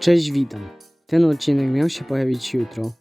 Cześć, witam. Ten odcinek miał się pojawić jutro,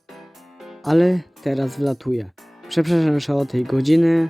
ale teraz wlatuje. Przepraszam, że o tej godziny,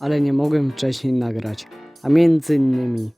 ale nie mogłem wcześniej nagrać. A między innymi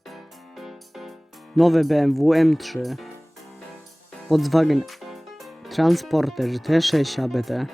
nowe BMW M3, Volkswagen Transporter T6 ABT,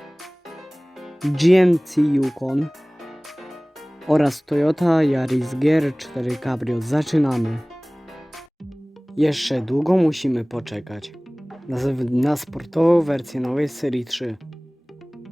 GMC Yukon oraz Toyota Yaris GR4 Cabrio. Zaczynamy. Jeszcze długo musimy poczekać na, na sportową wersję nowej serii 3.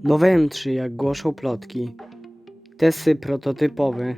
Nowe M3, jak głoszą plotki, testy prototypowy,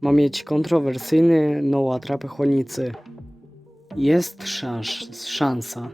ma mieć kontrowersyjny no-atrapy chłodnicy. Jest szans, szansa,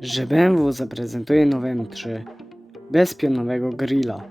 że BMW zaprezentuje nowe M3 bez pionowego grilla.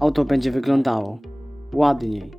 Auto będzie wyglądało ładniej.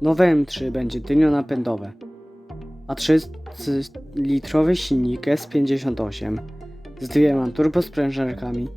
Nowe M3 będzie tylnionapędowe, a 3-litrowy silnik S58 z dwiema turbosprężarkami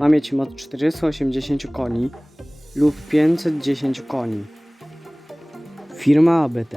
ma mieć moc 480 koni lub 510 koni. Firma ABT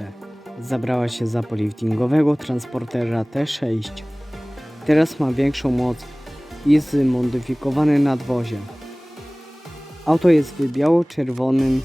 zabrała się za poliftingowego transportera T6. Teraz ma większą moc i zmodyfikowany nadwozie. Auto jest w biało-czerwonym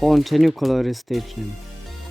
połączeniu kolorystycznym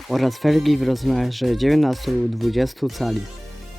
oraz felgi w rozmiarze 19 lub 20 cali.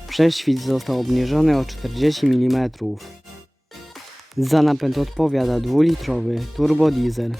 Prześwit został obniżony o 40 mm. Za napęd odpowiada 2-litrowy turbodiesel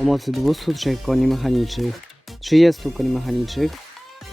o mocy 203 koni mechanicznych, 30 koni mechanicznych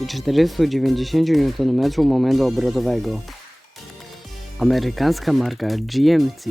i 490 Nm momentu obrotowego. Amerykańska marka GMC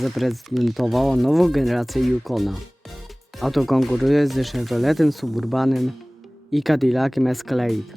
zaprezentowała nową generację Yukona. Auto konkuruje z Chevroletem Suburbanem i Cadillaciem Escalade.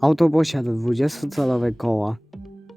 Auto posiada 20-calowe koła.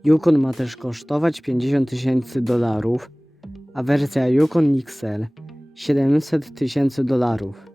Yukon ma też kosztować 50 tysięcy dolarów, a wersja Yukon XL 700 tysięcy dolarów.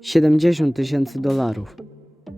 70 tysięcy dolarów.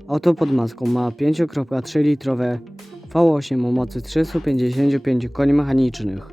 Auto pod maską ma 5,3 litrowe V8 o mocy 355 koni mechanicznych.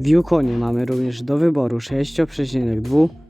W Yukonie mamy również do wyboru 6,2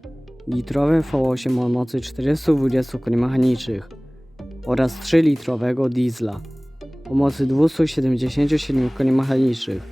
litrowe V8 o mocy 420 koni mechanicznych oraz 3-litrowego diesla o mocy 277 koni mechanicznych.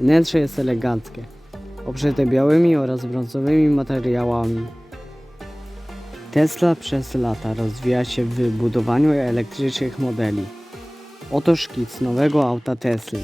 Wnętrze jest eleganckie, obszyte białymi oraz brązowymi materiałami. Tesla przez lata rozwija się w budowaniu elektrycznych modeli. Oto szkic nowego auta Tesla.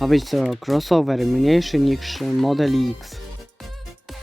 Ma być to crossover mniejszy niż Model X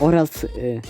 oraz y,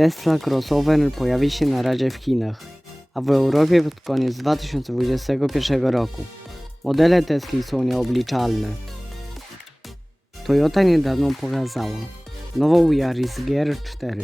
Tesla Crossover pojawi się na razie w Chinach, a w Europie pod koniec 2021 roku. Modele Tesli są nieobliczalne. Toyota niedawno pokazała nową Yaris GR4.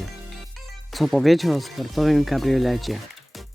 Co powiecie o sportowym kabriolecie?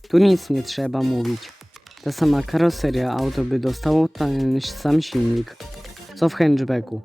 Tu nic nie trzeba mówić. Ta sama karoseria auto by dostało ten sam silnik, co w hatchbacku,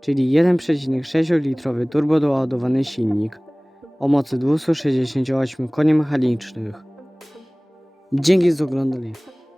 czyli 1,6 litrowy turbodoładowany silnik o mocy 268 koni mechanicznych. Dzięki za oglądanie.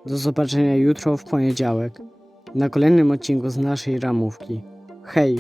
Do zobaczenia jutro w poniedziałek na kolejnym odcinku z naszej ramówki. Hej!